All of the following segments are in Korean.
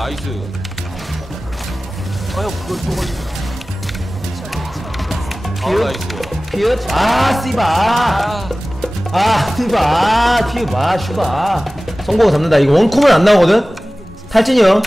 nice. 아유 그걸 저걸. 아 nice. 피읍 아 씨바. 아아 씨바. 아 슈바. 성공 잡는다. 이거 원콤은 안 나오거든? 탈진이요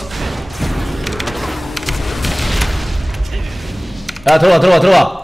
야 들어가 들어가 들어가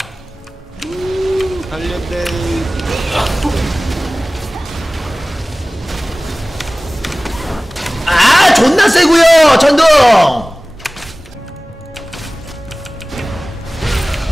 세고요 전동!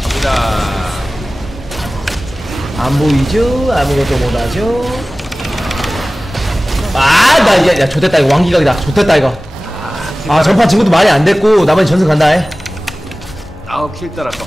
갑니다. 안 보이죠? 아무것도 못하죠? 아나 이제 야 좋됐다 이거 왕기각이다. 좋됐다 이거. 아 전판 지금도 많이 안 됐고 나머지 전승 간다 해. 아우 킬 따라 떴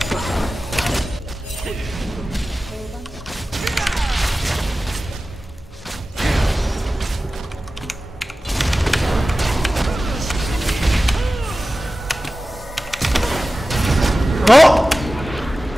어?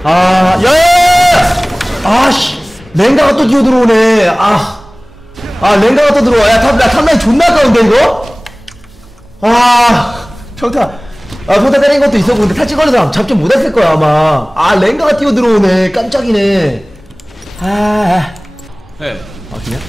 아, 야! 아씨, 랭가가 또 뛰어 들어오네. 아, 아, 랭가가 또 들어와. 야, top, 야, top line 존나 아까운데, 이거? 와, 평타. 아, 평타 때린 것도 있었고, 근데 탈진 걸려서 잡지 못했을 거야, 아마. 아, 랭가가 뛰어 들어오네. 깜짝이네. 아, 네. 아, 그냥?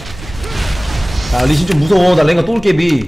아, 리신 좀 무서워. 나 랭가 또 올게비.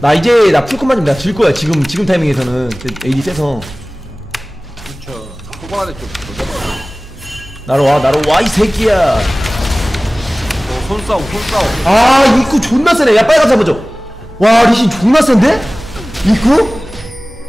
나 이제, 나 풀컷 맞으면 나질 거야. 지금, 지금 타이밍에서는. AD 세서. 초반에 좀. 나로 와, 나로 와, 이 새끼야. 어, 손싸움 손싸움. 아 입구 존나 세네. 야 빨간 잡아줘 와 리신 존나 센데? 입구?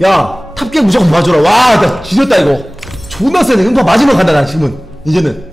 야 탑갱 무조건 봐줘라. 와나 지렸다 이거. 존나 세네. 음파 맞으면 간다 나 지금은. 이제는.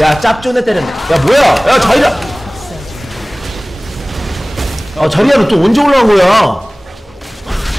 야야 짭존에 때렸네. 야 뭐야? 야 자리야. 아 자리야는 또 언제 올라온 거야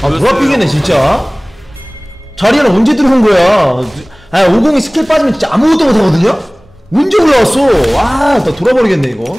아 삐겠네 진짜. 자리야는 언제 들어온 거야? 아 50이 스킬 빠지면 진짜 아무것도 못하거든요? 언제 올라왔어? 아나 돌아버리겠네 이거.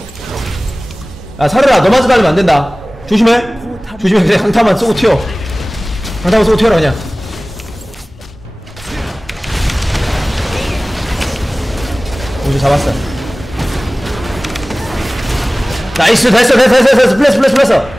야 사르라 너만 달리면 안 된다. 조심해. 조심해 그냥 강타만 쏘고 튀어. 강타만 쏘고 튀어라 그냥. 오늘 잡았어. 나이스 됐어 됐어 됐어 됐어. 플래스 플래스 플래스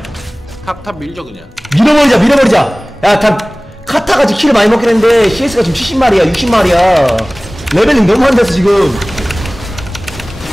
탑탑 밀죠 그냥. 밀어버리자 밀어버리자. 야다 카타가 지 킬을 많이 먹긴 했는데 CS가 지금 70마리야 60마리야. 레벨링 너무 안 됐어 지금.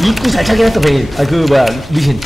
입구 잘 차긴 했어 베일. 아 그 뭐야 리신.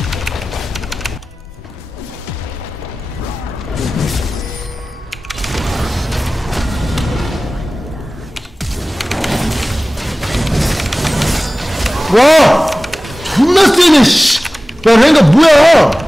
와! 존나 세네 씨 야 랭가 뭐야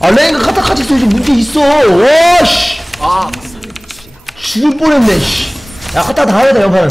아 랭가 카타 같이 쏘지 문제 있어 와씨 아 죽을 뻔했네 씨. 야 카타 다 해야 돼 연판은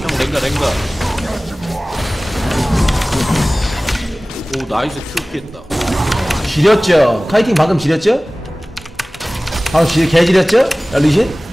형 랭가 랭가. 오 나이스 큐 피했다. 지렸죠 카이팅 방금 지렸죠? 방금 지, 개 지렸죠? 야 리신?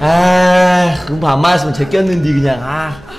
아, 아 그거 안 맞았으면 제꼈는데 그냥 아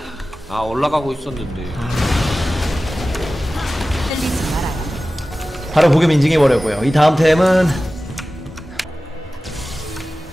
아 올라가고 있었는데. 바로 복염 인증해 버렸고요 이 다음 템은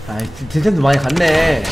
아이 템템도 많이 갔네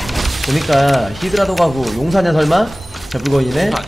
보니까 히드라도 가고 용사냐 설마? 자불거인이네 아니.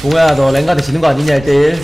동호야 너 랭가드 지는 거 아니냐 1대1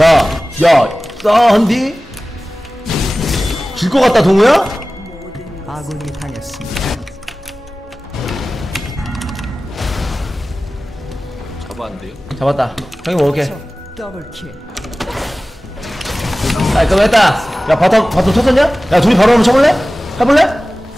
야, 야, 싸한디? 질것 같다 동호야? 아군이 당했습니다. 잡았는데요. 잡았다 형이 먹을게 더블킬. 깔끔했다 야 bottom bottom 터졌냐? 야 둘이 바로 한번 쳐볼래? 해볼래?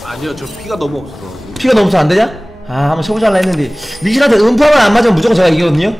아니요 저 피가 너무 없어서. 피가 넘어서 안 되냐? 아 한번 쳐보자 했는데 리신한테 음파만 안 맞으면 무조건 제가 이기거든요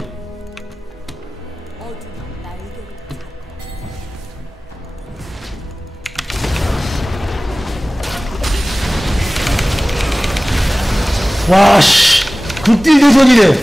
와씨. 극딜 대전이네.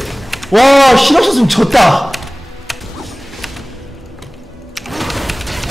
와 쉴 없었으면 졌다.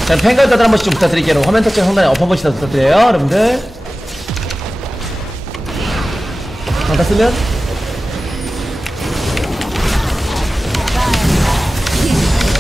자 팬가입 다들 한 번씩 좀 부탁드릴게요. 화면 터치 상단에 up 한 번씩 더 부탁드려요 여러분들. 강타 쓰면?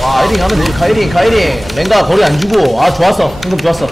와 kiting 하면 되지 kiting kiting. 랭가 거리 안 주고. 아 좋았어. 방금 좋았어.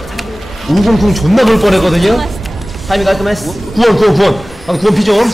500 존나 돌 뻔했거든요 타이밍 깔끔했어. 구원 구원 구원. 아, 구원 피좀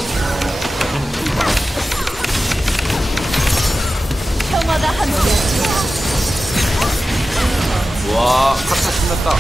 와 카타 신났다.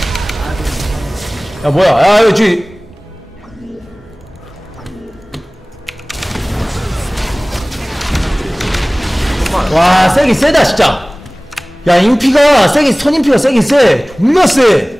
야 뭐야? 야 이거 뒤 정말 와 세긴 세다 진짜. 야 인피가 세긴 선인피가 세긴 세. 존나 세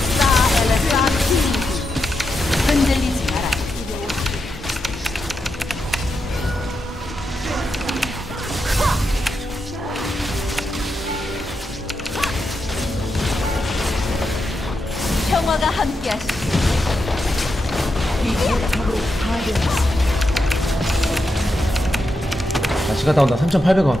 자 시간 다 온다 3,800원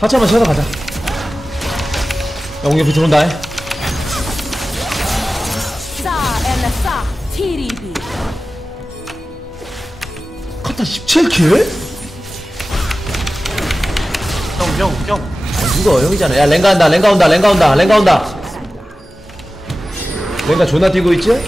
4천원 채워서 가자 야 옹옆이 들어온다 싸 엘라싸 티리비. 카타 17킬? 형 형 형 누가 형이잖아 야 랭가 온다 랭가 온다 랭가 온다 랭가 온다 랭가 존나 뛰고 있죠?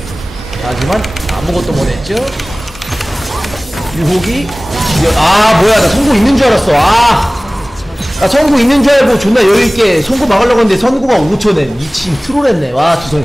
하지만 아무것도 못했죠? 유혹이? 아 뭐야 나 선구 있는 줄 알았어. 아나 선구 있는 줄 알고 존나 여유있게 선구 막으려고 했는데 선구가 5초네 미친 트롤했네. 와 죄송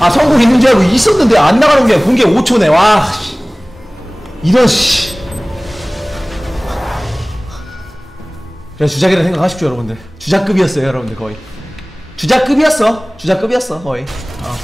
아 선구 있는 줄 알고 있었는데 안 나가는 게 공개 5초네 와 씨. 이런 씨. 그냥 주작이라 생각하십시오 여러분들. 주작급이었어요 여러분들 거의. 주작급이었어. 주작급이었어 거의. 어.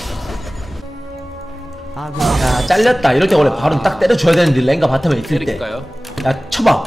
아군 야 잘렸다. 이럴 때 원래 바로 딱 때려줘야 되는데 랭가 바텀에 있을? 때야 쳐봐.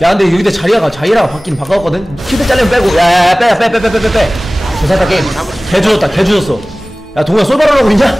야 근데 여기다 자리아가 자리아가 바뀐 바꿨거든? 큐대 잘리면 빼고. 야야야 빼야 빼 빼 빼 빼빼빼 조사다 게임. 개 주졌다 개 주졌어. 야 동호야 솔바라고 있냐?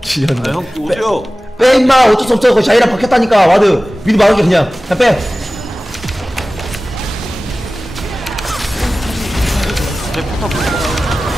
지렸네. 아형 오세요. 빼 임마. 어쩔 수 없어. 거기 자리아 바뀌었다니까 와드. 미드 막을게 그냥. 빼.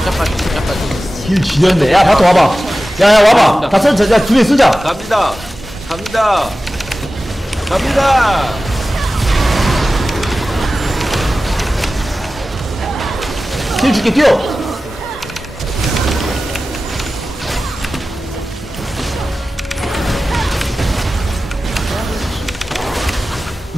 시작까지 시작까지. 길 지렸네. 야 bottom 와봐 야야 와봐. 다. 쓰자 야 두개 쓰자. 갑니다. 갑니다. 갑니다. 길 줄게 뛰어.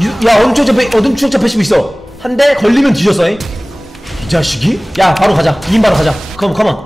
유- 야 어둠 추적자 패 어둠 추적자 passive 있어. 한 대? 걸리면 뒤졌어 이이 자식이? 야 바로 가자. 이긴 바로 가자. 컴온 컴온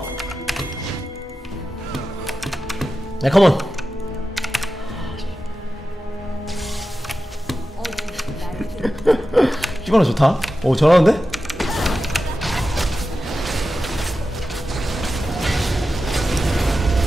야 컴온 시간은 좋다. 오 잘하는데?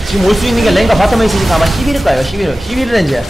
지금 올 수 있는 게 랭가 바텀에 있으니까 아마 11일 거예요 11일 11일은 이제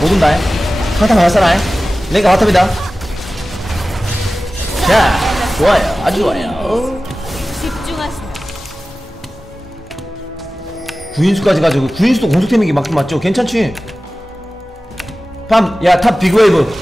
못 온다 bottom 왔잖아 랭가 bottom이다. 자 좋아요. 아주 좋아요. 구인수까지 가지고 구인수도 공속템인 게 맞긴 맞죠? 괜찮지? 팜야탑 빅웨이브.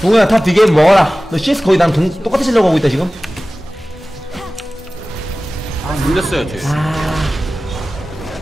동호야 탑 빅웨이브 먹어라. 너 CS 거의 난 동, 똑같이 쓰려고 하고 있다 지금. 아 물렸어요 쟤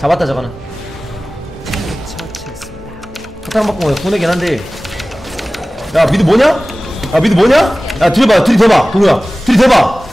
잡았다 저거는. 카타랑 바꾼 거야 분해긴 한데. 야 미드 뭐냐? 야 미드 뭐냐? 야 들이봐 들이대봐 동우야. 들이대봐.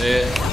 네 어,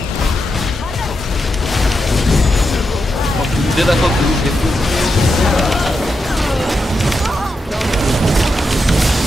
군대다 서 들이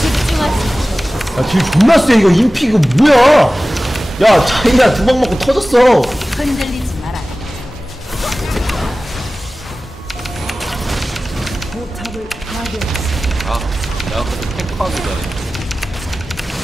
집중하세요. 야딜 존나 세 이거 인피 이거 뭐야 야 자이야 두방 먹고 터졌어 흔들리지 마라. 포탑을 파괴했습니다. 아 내가 그때 탱크하기 전에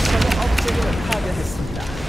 적의 업적을 파괴했습니다.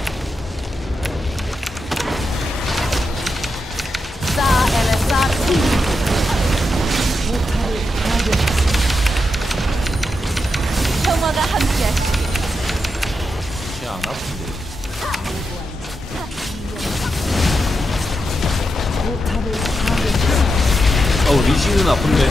파괴했습니다. 평화가 함께하시. 쟤안 아픈데. 어우 리시는 아픈데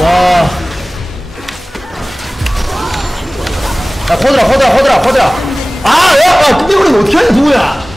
와. 야, 커드라, 커드라, 커드라, 커드라. 아, 야, 아, 근데 우리 어떻게 하냐, 누구야?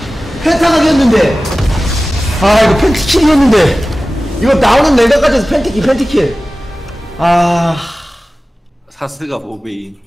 펜타각이었는데. 아, 이거 펜티킬이었는데. 이거 나오는 내가까지 해서 펜티킬, 펜티킬. 아, 사스가 모베인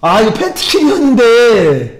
아 이거 펜트킬이었는데